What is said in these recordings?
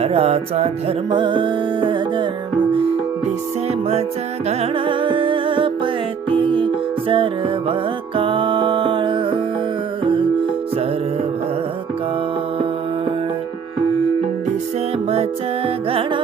ओंकाराचा धर्म धर्म दिसे मज गणपती सर्व काळ सर्व काळ दिसे मज गण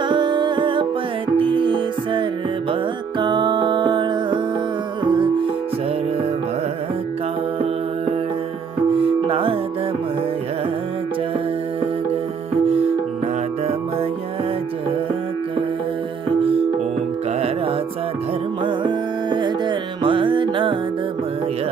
ಆನಂದಮಯ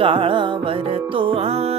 ಕಾಳವರ ತೋ ಆ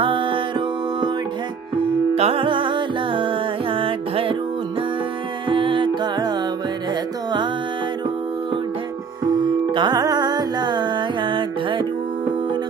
आरूढ काळावर तो आरूढ काळाला या धरून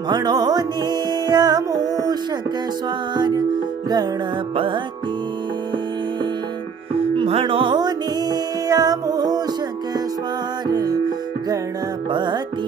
म्हणून मूषक स्वार गणपती. म्हणून मूषक स्वार गणपती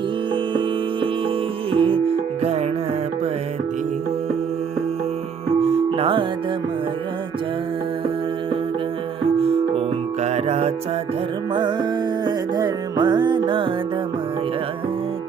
धर्म धर्म नादमय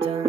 जग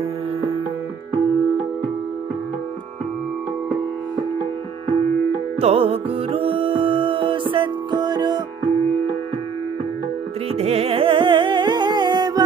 तो गुरु सद्गुरु त्रिदेव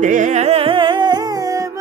त्रिदेव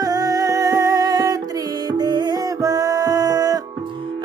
त्रिदेव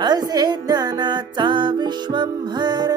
असे ज्ञानाचा विश्वंभर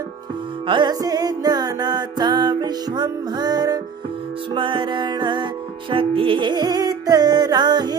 असे ज्ञानाचा विश्वंभर स्मरण शक्तीत राही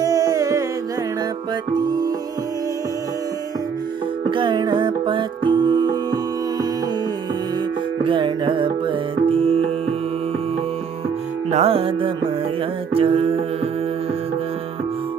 जग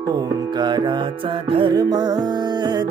ओंकाराचा धर्म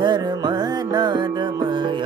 धर्म नादमय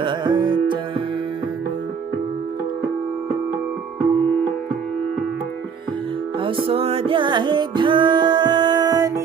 असो द्या हे ध्यान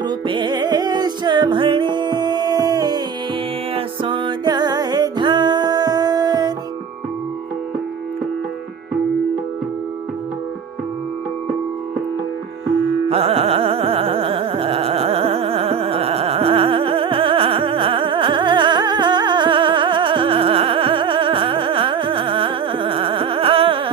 रूपे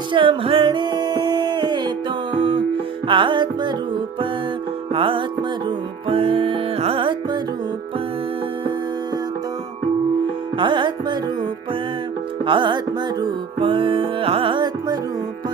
रूपेश म्हणे तो. आत्मरूप आत्मरूप आत्मरूप तो. आत्मरूप आत्मरूप आत्मरूप.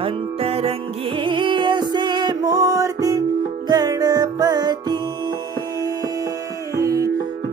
अंतरंगी असे मूर्ती गणपती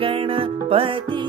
गणपती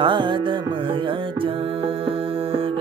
नादमय जग.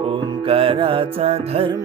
ओंकाराचा धर्म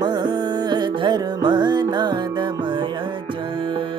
धर्म नादमय जग.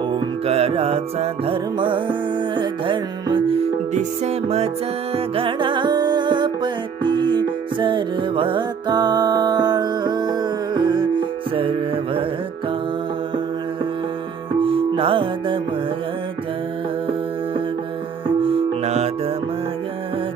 ओंकाराचा धर्म धर्म दिसे मज गणा नादमय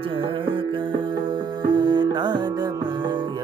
जग नादमय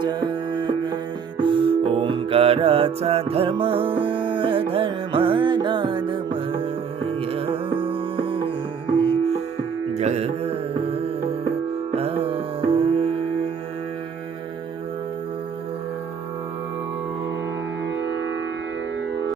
जग ओंकाराचा धर्म